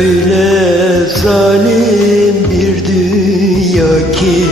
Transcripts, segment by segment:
Öyle zalim bir dünya ki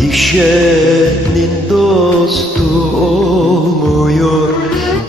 Düşenin dostu olmuyor.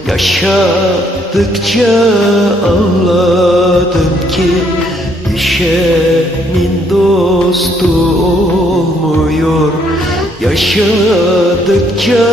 Yaşadıkça anladım ki Düşenin dostu olmuyor. Yaşadıkça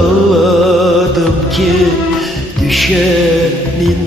anladım ki Düşenin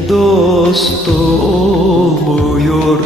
dostu olmuyor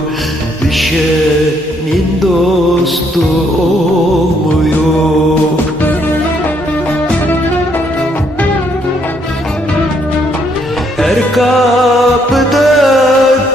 Düşenin dostu olmuyor Her kapıda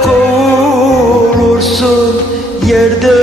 kovulursun Yerden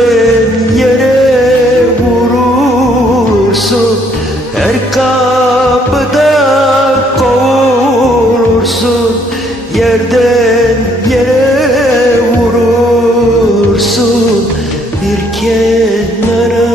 kenara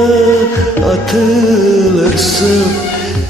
atılırsın.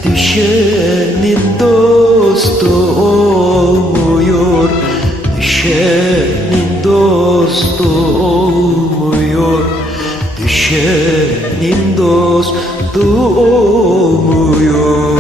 Düşenin dostu olmuyor. Düşenin dostu olmuyor. Düşenin dostu olmuyor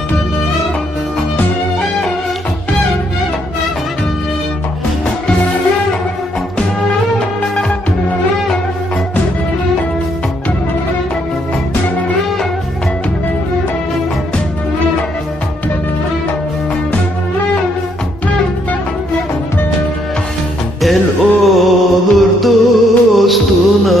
El olur dostuna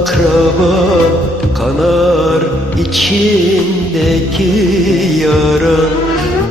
akraba Kanar içindeki yara.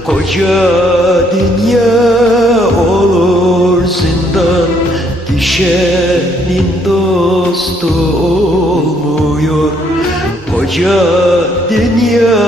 Koca dünya olur zindan Düşenin dostu olmuyor. Koca dünya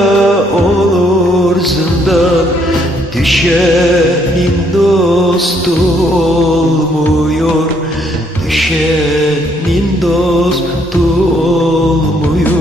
olur zindan Düşenin Düşenin dostu olmuyor.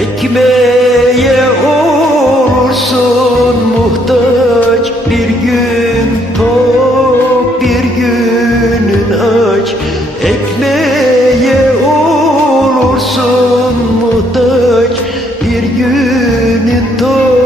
Ekmeğe olursun muhtaç Bir gün tok bir günün aç. Ekmeğe olursun muhtaç Bir günün tok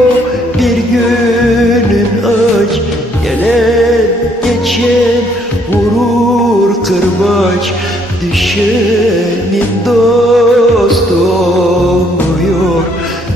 geçen vurur kırbaç Düşenin dostu olmuyor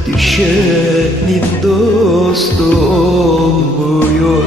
Düşenin dostu olmuyor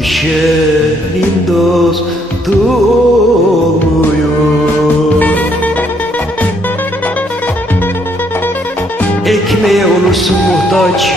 Düşenin dostu olmuyor. Ekmeğe olursun muhtaç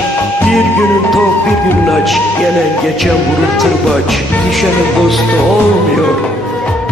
Bir günün tok bir günün aç. Gelen geçen vurur kırbaç Düşenin dostu olmuyor.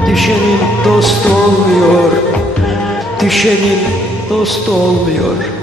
Düşenin dostu olmuyor. Düşenin dostu olmuyor